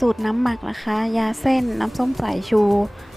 สูตรน้ำหมักนะคะ ยาเส้นน้ำส้มสายชู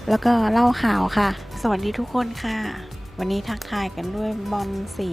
แล้วก็เหล้าขาวค่ะ สวัสดีทุกคนค่ะ วันนี้ทักทายกันด้วยบอลสี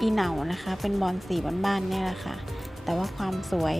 อีเหนานะคะ เป็นบอลสีบ้านๆเนี่ยแหละค่ะ แต่ว่าความสวย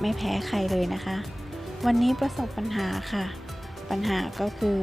ไม่แพ้ใครเลยนะคะ วันนี้ประสบปัญหาค่ะ ปัญหาก็คือ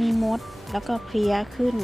มีมดแล้วก็เพลี้ยขึ้น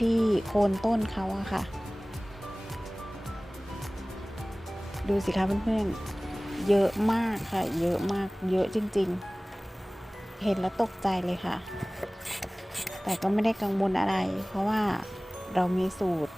ที่โคนต้นเขาอะค่ะ ดูสิคะเพื่อนๆ เยอะมากค่ะ เยอะมากเยอะจริง ๆ เห็นแล้วตกใจเลยค่ะ แต่ก็ไม่ได้กังวลอะไร เพราะว่าเรามีสูตร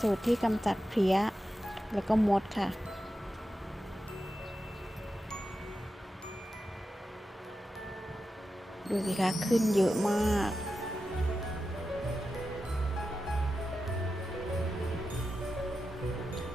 สูตรที่กำจัดเพลี้ยแล้วก็มดค่ะดูสิคะ ขึ้นเยอะมาก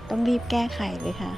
ต้องรีบแก้ไขเลยค่ะ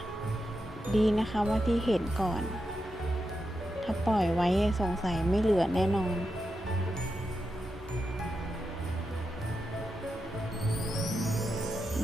ดีนะคะว่าที่เห็นก่อน ถ้าปล่อยไว้สงสัยไม่เหลือแน่นอน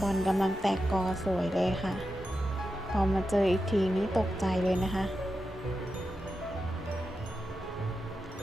บอลกำลังแตกกอสวยเลยค่ะ พอมาเจออีกทีนี้ตกใจเลยนะคะ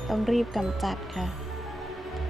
ต้องรีบกำจัดค่ะ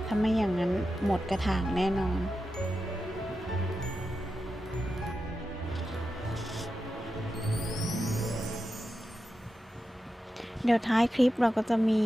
ถ้าไม่อย่างนั้นหมดกระถางแน่นอน เดี๋ยวท้ายคลิปเราก็จะมี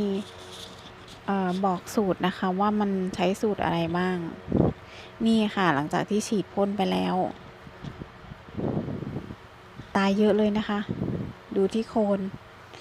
เออบอกสูตรนะคะ ว่ามันใช้สูตรอะไรบ้าง นี่ค่ะหลังจากที่ฉีดพ่นไปแล้ว ตายเยอะเลยนะคะ ดูที่โคน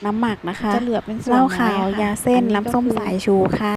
น้ำหมักนะคะจะเหลือเป็นส่วนเหล้าน้อยขาวอะค่ะยาเส้นอัก็น้ำส้มคือสายชูค่ะ